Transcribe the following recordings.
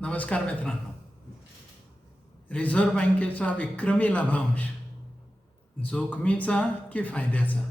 नमस्कार मित्रांनो. रिझर्व्ह बँकेचा विक्रमी लाभांश जोखमीचा की फायद्याचा?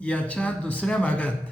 याच्या दुसऱ्या भागात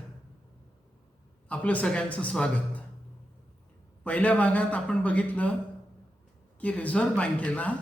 आपलं सगळ्यांचं स्वागत. पहिल्या भागात आपण बघितलं की रिझर्व्ह बँकेला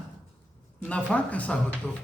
नफा कसा होतो?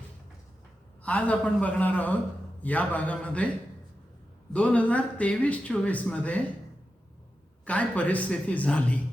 आज आपण बघणार आहोत या भागामध्ये दोन हजार तेवीस चोवीसमध्ये काय परिस्थिती झाली?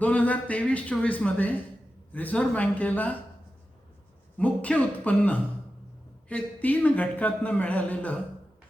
दोन हजार तेवीस चोवीसमध्ये रिझर्व्ह बँकेला मुख्य उत्पन्न हे तीन घटकातनं मिळालेलं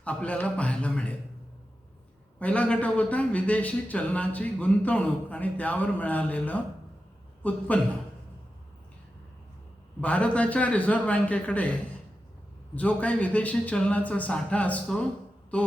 आपल्याला पाहायला मिळेल. पहिला घटक होता विदेशी चलनाची गुंतवणूक आणि त्यावर मिळालेलं उत्पन्न. भारताच्या रिझर्व्ह बँकेकडे जो काही विदेशी चलनाचा साठा असतो तो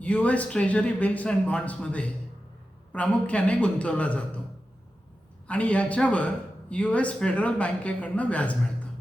U S treasury bills and बॉन्ड्समध्ये प्रामुख्याने गुंतवला जातो. आणि याच्यावर यू एस फेडरल बँकेकडनं व्याज मिळतं.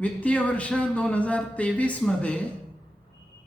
वित्तीय वर्ष दोन हजार तेवीसमध्ये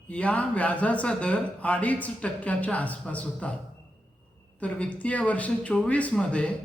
या व्याजाचा दर अडीच टक्क्याच्या आसपास होता. तर वित्तीय वर्ष चोवीसमध्ये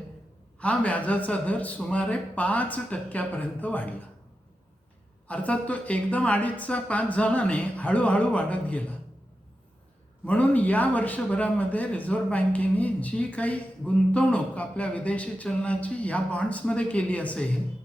हा व्याजाचा दर सुमारे पाच टक्क्यापर्यंत वाढला. अर्थात तो एकदम अडीचचा पाच झाला नाही हळूहळू वाढत गेला. म्हणून या वर्षभरामध्ये रिझर्व्ह बँकेने जी काही गुंतवणूक आपल्या विदेशी चलनाची या बॉन्ड्समध्ये केली असेल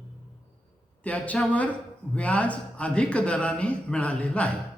त्याच्यावर व्याज अधिक दराने मिळालेलं आहे.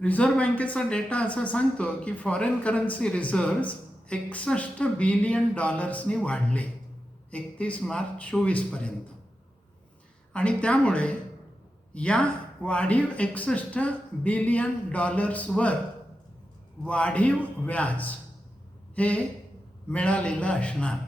रिझर्व्ह बँकेचा डेटा असं सांगतो की फॉरेन करन्सी रिझर्व्ह एकसष्ट बिलियन डॉलर्सनी वाढले एकतीस मार्च चोवीसपर्यंत आणि त्यामुळे या वाढीव एकसष्ट बिलियन डॉलर्सवर वाढीव व्याज हे मिळालेलं असणार.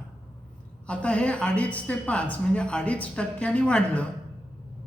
आता हे अडीच ते पाच म्हणजे अडीच टक्क्यांनी वाढलं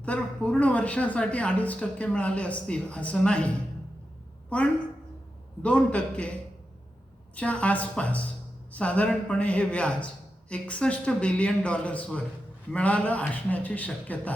तर पूर्ण वर्षासाठी अडीच टक्के मिळाले असतील असं नाही. पण दोन टक्केच्या आसपास साधारणपणे हे व्याज एकसष्ट बिलियन डॉलर्सवर मिळालं असण्याची शक्यता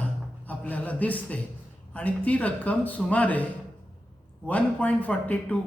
आपल्याला दिसते. आणि ती रक्कम सुमारे one point forty two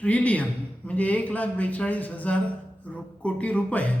trillion म्हणजे एक लाख बेचाळीस हजार रु कोटी रुपये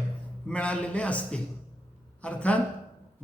मिळालेले असतील. अर्थात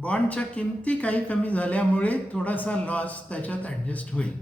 बॉन्डच्या किमती काही कमी झाल्यामुळे थोडासा लॉस त्याच्यात ॲडजस्ट होईल.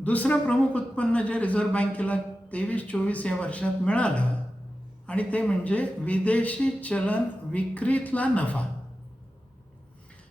दुसरं प्रमुख उत्पन्न जे रिझर्व्ह बँकेला तेवीस चोवीस या वर्षात मिळालं आणि ते म्हणजे विदेशी चलन विक्रीतला नफा.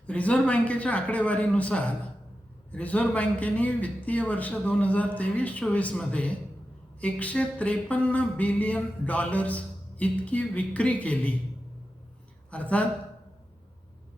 रिझर्व्ह बँकेच्या आकडेवारीनुसार रिझर्व्ह बँकेने वित्तीय वर्ष दोन हजार तेवीस चोवीसमध्ये एकशे त्रेपन्न बिलियन डॉलर्स इतकी विक्री केली. अर्थात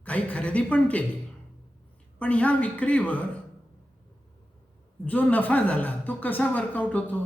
काही खरेदी पण केली. पण ह्या विक्रीवर जो नफा झाला तो कसा वर्कआउट होतो?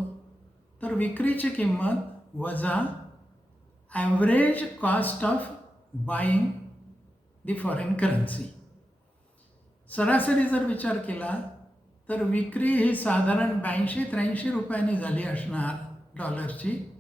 तर विक्रीची किंमत वजा average cost of buying the foreign currency सरासरी जर विचार केला तर विक्री ही साधारण ब्याऐंशी त्र्याऐंशी रुपयांनी झाली असणार डॉलरची.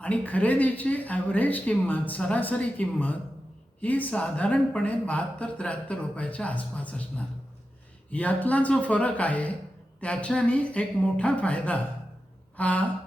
आणि खरेदीची ॲव्हरेज किंमत सरासरी किंमत ही साधारणपणे बहात्तर त्र्याहत्तर रुपयाच्या आसपास असणार. यातला जो फरक आहे त्याच्याने एक मोठा फायदा हा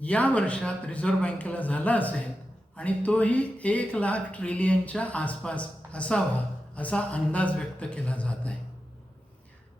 या वर्षात रिझर्व्ह बँकेला झाला असेल आणि तोही एक लाख ट्रिलियनच्या आसपास असावा असा अंदाज व्यक्त केला जात आहे.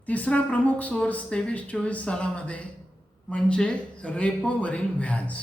तिसरा प्रमुख सोर्स तेवीस चोवीस सालामध्ये म्हणजे रेपोवरील व्याज.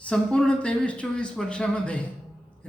संपूर्ण तेवीस चोवीस वर्षामध्ये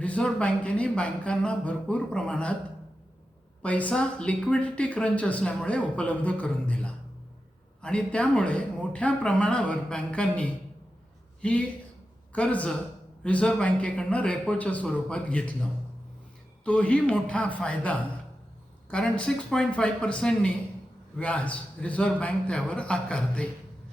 रिझर्व्ह बँकेने बँकांना भरपूर प्रमाणात पैसा लिक्विडिटी क्रंच असल्यामुळे उपलब्ध करून दिला. आणि त्यामुळे मोठ्या प्रमाणावर बँकांनी ही कर्ज रिझर्व्ह बँकेकडनं रेपोच्या स्वरूपात घेतलं. तोही मोठा फायदा कारण सिक्स पॉईंट फाय पर्सेंटनी व्याज रिझर्व्ह बँक त्यावर आकारते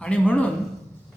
आणि म्हणून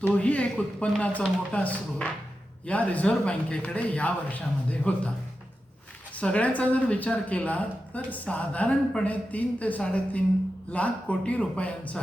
तोही एक उत्पन्नाचा मोठा स्रोत या रिझर्व्ह बँकेकडे या वर्षामध्ये होता. सगळ्याचा जर विचार केला तर साधारणपणे तीन ते साडेतीन लाख कोटी रुपयांचा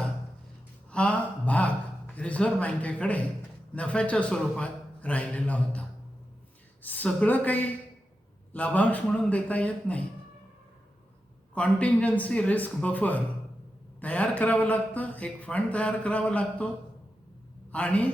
हा भाग रिझर्व्ह बँकेकडे नफ्याच्या स्वरूपात राहिलेला होता. सगळं काही लाभांश म्हणून देता येत नाही. कॉन्टिंजन्सी रिस्क बफर तयार करावं लागतं एक फंड तयार करावा लागतो. आणि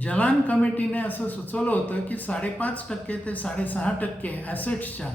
जलान कमिटीने असं सुचवलं होतं की साडेपाच टक्के ते साडेसहा टक्के ॲसेट्सच्या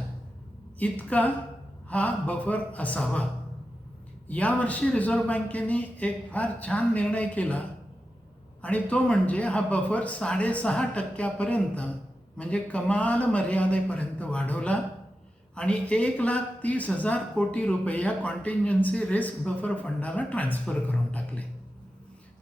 इतका हा बफर असावा. यावर्षी रिझर्व्ह बँकेने एक फार छान निर्णय केला आणि तो म्हणजे हा बफर साडेसहा टक्क्यापर्यंत म्हणजे कमाल मर्यादेपर्यंत वाढवला. आणि एक लाख तीस हजार कोटी रुपये या कॉन्टिन्जन्सी रिस्क बफर फंडाला ट्रान्स्फर करून टाकले.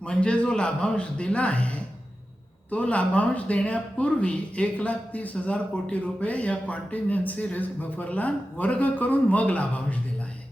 म्हणजे जो लाभांश दिला आहे तो लाभांश देण्यापूर्वी एक लाख तीस हजार कोटी रुपये या कॉन्टिन्जन्सी रिस्क बफरला वर्ग करून मग लाभांश दिला आहे.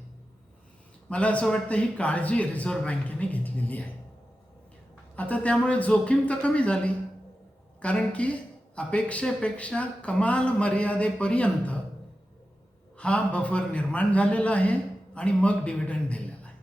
मला असं वाटतं ही काळजी रिझर्व्ह बँकेने घेतलेली आहे. आता त्यामुळे जोखीम तर कमी झाली. कारण की अपेक्षेपेक्षा कमाल मर्यादेपर्यंत हा बफर निर्माण झालेला आहे आणि मग डिव्हिडंड दिलेला आहे.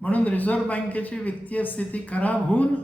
म्हणून रिझर्व्ह बँकेची वित्तीय स्थिती खराब होऊन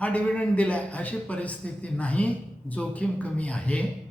हा डिव्हिडंड आहे अशी परिस्थिती नाही जोखीम कमी आहे.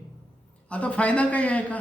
आता फायदा काही आहे का?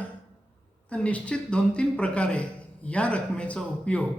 तर निश्चित दोन तीन प्रकारे या रकमेचा उपयोग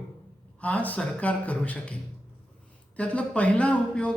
हा सरकार करू शकेल. त्यातला पहिला उपयोग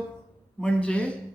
म्हणजे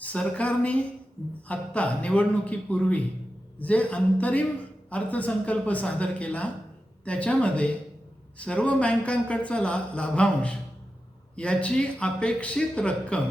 सरकारने आत्ता निवडणुकीपूर्वी जे अंतरिम अर्थसंकल्प सादर केला त्याच्यामध्ये सर्व बँकांकडचा ला लाभांश याची अपेक्षित रक्कम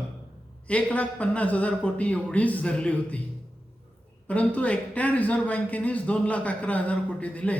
एक लाख पन्नास हजार कोटी एवढीच धरली होती. परंतु एकट्या रिझर्व्ह बँकेनेच दोन लाख अकरा हजार कोटी दिले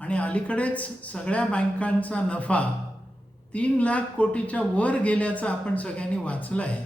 आणि अलीकडेच सगळ्या बँकांचा नफा तीन लाख कोटीच्या वर गेल्याचं आपण सगळ्यांनी वाचलं आहे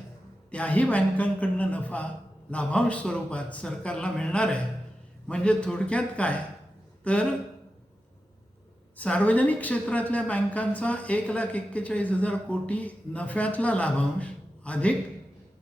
त्याही बँकांकडनं नफा लाभांश स्वरूपात सरकारला मिळणार आहे. म्हणजे थोडक्यात काय? तर सार्वजनिक क्षेत्रातल्या बँकांचा एक लाख एक्केचाळीस हजार कोटी नफ्यातला लाभांश अधिक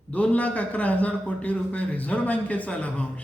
दोन लाख अकरा हजार कोटी रुपये रिझर्व्ह बँकेचा लाभांश.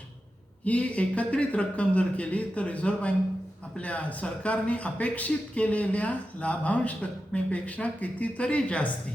ही एकत्रित रक्कम जर केली तर रिझर्व्ह बँक आपल्या सरकारने अपेक्षित केलेल्या लाभांश रकमेपेक्षा कितीतरी जास्ती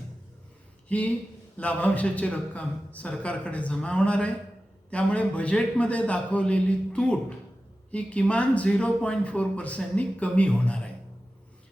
ही लाभांशाची रक्कम सरकारकडे जमा होणार आहे. त्यामुळे बजेटमध्ये दाखवलेली तूट ही किमान झिरो पॉईंट फोर पर्सेंटनी कमी होणार आहे.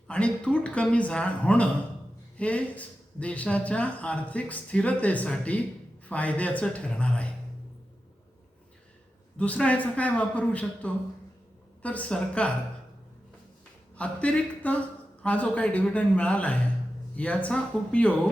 आणि तूट कमी झा होणं हे देशाच्या आर्थिक स्थिरतेसाठी फायद्याचं ठरणार आहे. दुसरा याचा काय वापरू शकतो? तर सरकार अतिरिक्त हा जो काही डिव्हिडंड मिळाला आहे याचा उपयोग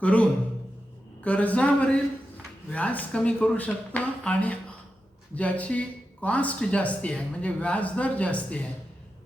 करून कर्जावरील व्याज कमी करू शकतं आणि ज्याची कॉस्ट जास्ती आहे म्हणजे व्याजदर जास्ती आहे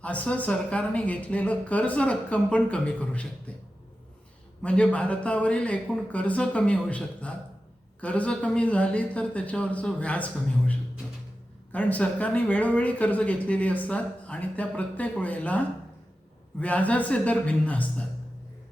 असं सरकारने घेतलेलं कर्ज रक्कम पण कमी करू शकते. म्हणजे भारतावरील एकूण कर्ज कमी होऊ शकतात. कर्ज कमी झाली तर त्याच्यावरचं व्याज कमी होऊ शकतं. कारण सरकारने वेळोवेळी कर्ज घेतलेली असतात आणि त्या प्रत्येक वेळेला व्याजाचे दर भिन्न असतात.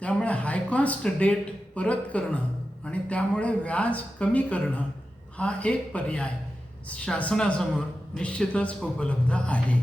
त्यामुळे हाय कॉस्ट डेट परत करणं आणि त्यामुळे व्याज कमी करणं हा एक पर्याय शासनासमोर निश्चितच उपलब्ध आहे.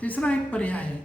तिसरा एक पर्याय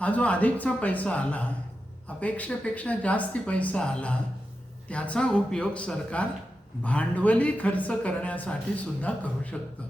हा जो अधिकचा पैसा आला अपेक्षेपेक्षा जास्ती पैसा आला त्याचा उपयोग सरकार भांडवली खर्च करण्यासाठी सुद्धा करू शकतं.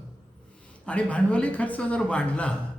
आणि भांडवली खर्च जर वाढला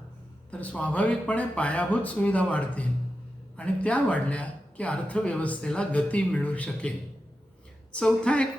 तर स्वाभाविकपणे पायाभूत सुविधा वाढतील आणि त्या वाढल्या की अर्थव्यवस्थेला गती मिळू शकेल. चौथा एक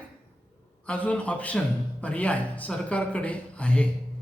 अजून ऑप्शन पर्याय सरकारकडे आहे.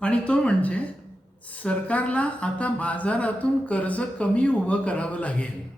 आणि तो म्हणजे सरकारला आता बाजारातून कर्ज कमी उभं करावं लागेल.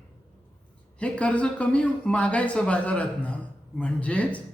हे कर्ज कमी मागायचं बाजारातनं म्हणजेच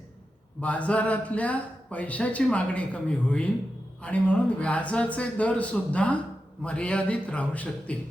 बाजारातल्या पैशाची मागणी कमी होईल आणि म्हणून व्याजाचे दर सुद्धा मर्यादित राहू शकतील.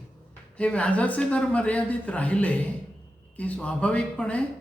हे व्याजाचे दर मर्यादित राहिले की स्वाभाविकपणे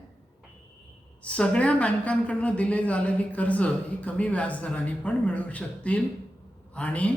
सगळ्या बँकांकडनं दिले झालेली कर्ज ही कमी व्याजदराने पण मिळू शकतील आणि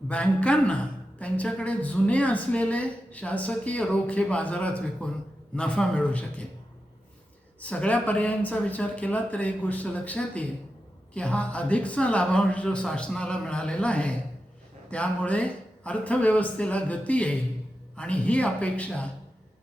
बँकांना त्यांच्याकडे जुने असलेले शासकीय रोखे बाजारात विकून नफा मिळू शकेल. सगळ्या पर्यायांचा विचार केला तर एक गोष्ट लक्षात येईल की हा अधिकचा लाभांश जो शासनाला मिळालेला आहे त्यामुळे अर्थव्यवस्थेला गती येईल आणि ही अपेक्षा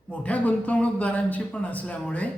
मोठ्या गुंतवणूकदारांची पण असल्यामुळे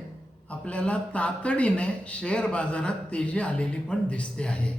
आपल्याला तातडीने शेअर बाजारात तेजी आलेली पण दिसते आहे.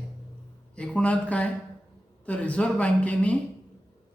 एकूणात काय? तर रिझर्व्ह बँकेने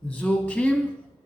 जोखीमसाठी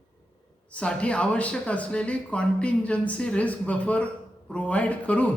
आवश्यक असलेली कॉन्टिंजन्सी रिस्क बफर प्रोव्हाइड करून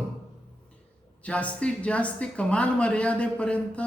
जास्तीत जास्त कमाल मर्यादेपर्यंत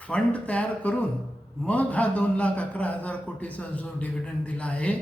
फंड तयार करून मग हा दोन लाख अकरा हजार कोटीचा जो डिव्हिडंड दिला आहे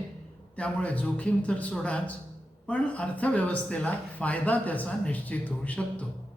त्यामुळे जोखीम तर सोडाच. पण अर्थव्यवस्थेला फायदा त्याचा निश्चित होऊ शकतो.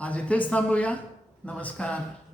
आज इथेच थांबूया. नमस्कार.